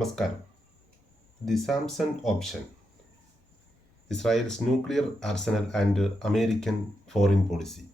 നമസ്കാരം. The Samson option. Israel's nuclear arsenal and American foreign policy.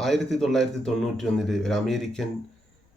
ആയിരത്തി തൊള്ളായിരത്തി തൊണ്ണൂറ്റി ഒന്നിലെ ഒരു അമേരിക്കൻ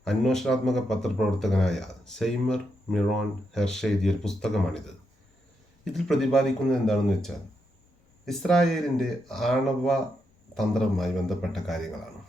അന്വേഷണാത്മക പത്രപ്രവർത്തകനായ സെയ്മർ മിറോൺ ഹെർഷ എഴുതിയ ഒരു പുസ്തകമാണിത്. ഇതിൽ പ്രതിപാദിക്കുന്നത് എന്താണെന്ന് വെച്ചാൽ ഇസ്രായേലിന്റെ ആണവ തന്ത്രവുമായി ബന്ധപ്പെട്ട കാര്യങ്ങളാണ്.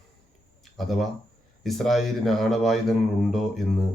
അഥവാ ഇസ്രായേലിന് ആണവായുധങ്ങളുണ്ടോ എന്ന്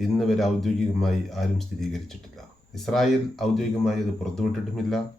ഇന്ന് വരെ ഔദ്യോഗികമായി ആരും സ്ഥിരീകരിച്ചിട്ടില്ല. ഇസ്രായേൽ ഔദ്യോഗികമായി അത് പുറത്തുവിട്ടിട്ടുമില്ല.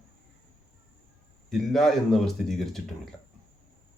ഇല്ല എന്നവർ സ്ഥിരീകരിച്ചിട്ടുമില്ല.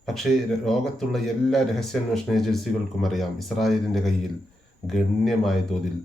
പക്ഷേ ലോകത്തുള്ള എല്ലാ രഹസ്യാന്വേഷണ ഏജൻസികൾക്കും അറിയാം ഇസ്രായേലിന്റെ കയ്യിൽ ഗണ്യമായ തോതിൽ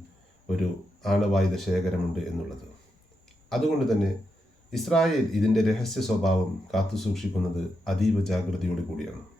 ഒരു ആണവായുധ ശേഖരമുണ്ട് എന്നുള്ളത്. അതുകൊണ്ട് തന്നെ ഇസ്രായേൽ ഇതിന്റെ രഹസ്യ സ്വഭാവം കാത്തുസൂക്ഷിക്കുന്നത് അതീവ ജാഗ്രതയോടു കൂടിയാണ്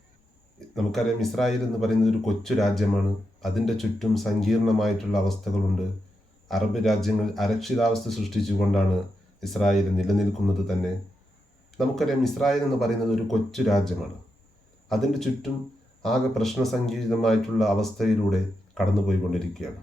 നമുക്കറിയാം ഇസ്രായേൽ എന്ന് പറയുന്നത് ഒരു കൊച്ചു രാജ്യമാണ്. അതിന്റെ ചുറ്റും സങ്കീർണമായിട്ടുള്ള അവസ്ഥകളുണ്ട്. അറബ് രാജ്യങ്ങൾ അരക്ഷിതാവസ്ഥ സൃഷ്ടിച്ചുകൊണ്ടാണ് ഇസ്രായേൽ നിലനിൽക്കുന്നത് തന്നെ. നമുക്കറിയാം ഇസ്രായേൽ എന്ന് പറയുന്നത് ഒരു കൊച്ചു രാജ്യമാണ്. അതിന്റെ ചുറ്റും ആകെ പ്രശ്നസങ്കീർണമായിട്ടുള്ള അവസ്ഥയിലൂടെ കടന്നുപോയിക്കൊണ്ടിരിക്കുകയാണ്.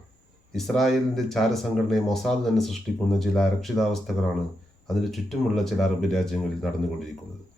ഇസ്രായേലിന്റെ ചാരസംഘടനയെ മൊസാദ് തന്നെ സൃഷ്ടിക്കുന്ന ചില അരക്ഷിതാവസ്ഥകളാണ് അതിന് ചുറ്റുമുള്ള ചില അറബ് രാജ്യങ്ങളിൽ നടന്നുകൊണ്ടിരിക്കുന്നത്.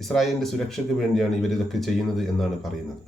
ഇസ്രായേലിന്റെ സുരക്ഷയ്ക്ക് വേണ്ടിയാണ് ഇവരിതൊക്കെ ചെയ്യുന്നത് എന്നാണ് പറയുന്നത്.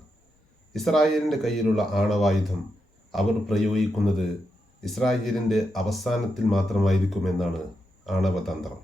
ഇസ്രായേലിന്റെ കയ്യിലുള്ള ആണവായുധം അവർ പ്രയോഗിക്കുന്നത് ഇസ്രായേലിന്റെ അവസാനത്തിൽ മാത്രമായിരിക്കുമെന്നാണ് ആണവതന്ത്രം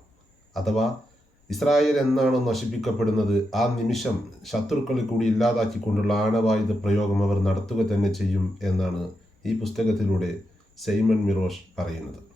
അഥവാ ഇസ്രായേൽ എന്നാണോ നശിപ്പിക്കപ്പെടുന്നത് ആ നിമിഷം ശത്രുക്കളെ കൂടി ഇല്ലാതാക്കിക്കൊണ്ടുള്ള ആണവായുധ പ്രയോഗം അവർ നടത്തുക തന്നെ ചെയ്യും എന്നാണ് ഈ പുസ്തകത്തിലൂടെ സെയ്മൺ മിറോഷ് പറയുന്നത്.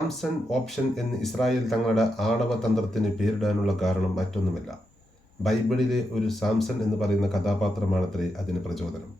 സാംസൺ ഓപ്ഷൻ എന്ന് ഇസ്രായേൽ തങ്ങളുടെ ആണവ തന്ത്രത്തിന് പേരിടാനുള്ള കാരണം മറ്റൊന്നുമില്ല. ബൈബിളിലെ ഒരു സാംസൺ എന്ന് പറയുന്ന കഥാപാത്രമാണത്രേ അതിന് പ്രചോദനം.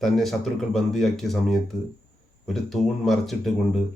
തന്നെ ശത്രുക്കൾ ബന്ദിയാക്കിയ സമയത്ത് ഒരു തൂൺ മറച്ചിട്ട് കൊണ്ട്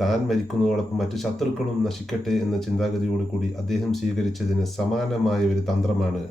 താൻ മരിക്കുന്നതോടൊപ്പം മറ്റു ശത്രുക്കളും നശിക്കട്ടെ എന്ന ചിന്താഗതിയോടുകൂടി അദ്ദേഹം സ്വീകരിച്ചതിന് സമാനമായ ഒരു തന്ത്രമാണ്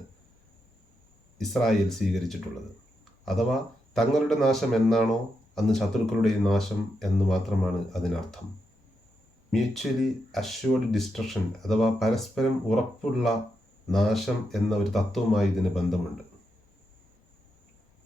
ഇസ്രായേൽ സ്വീകരിച്ചിട്ടുള്ളത്. അഥവാ തങ്ങളുടെ നാശം എന്നാണോ അന്ന് ശത്രുക്കളുടെ നാശം എന്ന് മാത്രമാണ് അതിനർത്ഥം. മ്യൂച്വലി അഷ്യൂർഡ് ഡിസ്ട്രക്ഷൻ അഥവാ പരസ്പരം ഉറപ്പുള്ള നാശം എന്ന ഒരു തത്വവുമായി ഇതിന് ബന്ധമുണ്ട്.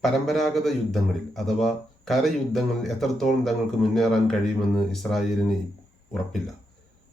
പരമ്പരാഗത യുദ്ധങ്ങളിൽ അഥവാ കരയുദ്ധങ്ങളിൽ എത്രത്തോളം തങ്ങൾക്ക് മുന്നേറാൻ കഴിയുമെന്ന് ഇസ്രായേലിന് ഉറപ്പില്ല.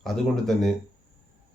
അതുകൊണ്ട് തന്നെ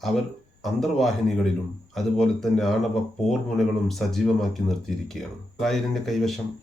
അവർ അന്തർവാഹിനികളിലും അതുപോലെ തന്നെ ആണവ പോർമുനകളും സജീവമാക്കി നിർത്തിയിരിക്കുകയാണ്. ഇസ്രായേലിന്റെ കൈവശം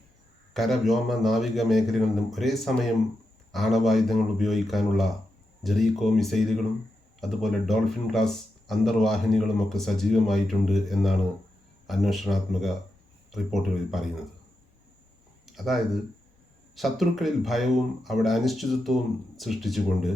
കര വ്യോമ നാവിക മേഖലകളിലും ഒരേ സമയം ആണവായുധങ്ങൾ ഉപയോഗിക്കാനുള്ള ജെറീക്കോ മിസൈലുകളും അതുപോലെ ഡോൾഫിൻ ക്ലാസ് അന്തർവാഹിനികളുമൊക്കെ സജീവമായിട്ടുണ്ട് എന്നാണ് അന്വേഷണാത്മക റിപ്പോർട്ടുകളിൽ പറയുന്നത്. അതായത് ശത്രുക്കളിൽ ഭയവും അവിടെ അനിശ്ചിതത്വവും സൃഷ്ടിച്ചുകൊണ്ട്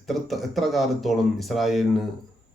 എത്ര എത്ര കാലത്തോളം ഇസ്രായേലിന്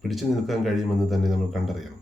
പിടിച്ചു നിൽക്കാൻ കഴിയുമെന്ന് തന്നെ നമ്മൾ കണ്ടറിയണം.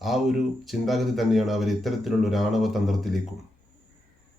ആ ഒരു ചിന്താഗതി തന്നെയാണ് അവരെ ഇത്തരത്തിലുള്ള ഒരു ആണവ തന്ത്രത്തിലേക്കും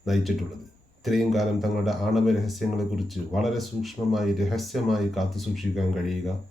നയിച്ചിട്ടുള്ളത്. ഇത്രയും കാലം തങ്ങളുടെ ആണവ രഹസ്യങ്ങളെക്കുറിച്ച് വളരെ സൂക്ഷ്മമായി രഹസ്യമായി കാത്തു സൂക്ഷിക്കാൻ കഴിയുക.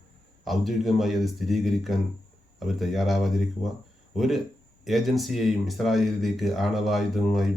ഔദ്യോഗികമായി അത് സ്ഥിരീകരിക്കാൻ അവർ തയ്യാറാവാതിരിക്കുക. ഒരു ഏജൻസിയെയും ഇസ്രായേലിലേക്ക് ആണവായുധവുമായി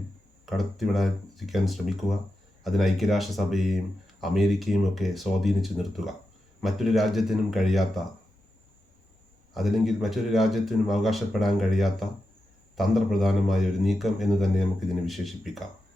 കടത്തിവിടാതിരിക്കാൻ ശ്രമിക്കുക. അതിന് ഐക്യരാഷ്ട്രസഭയെയും അമേരിക്കയും ഒക്കെ സ്വാധീനിച്ചു നിർത്തുക. മറ്റൊരു രാജ്യത്തിനും കഴിയാത്ത അതല്ലെങ്കിൽ മറ്റൊരു രാജ്യത്തിനും അവകാശപ്പെടാൻ കഴിയാത്ത തന്ത്രപ്രധാനമായ ഒരു നീക്കം എന്ന് തന്നെ നമുക്കിതിനെ വിശേഷിപ്പിക്കാം.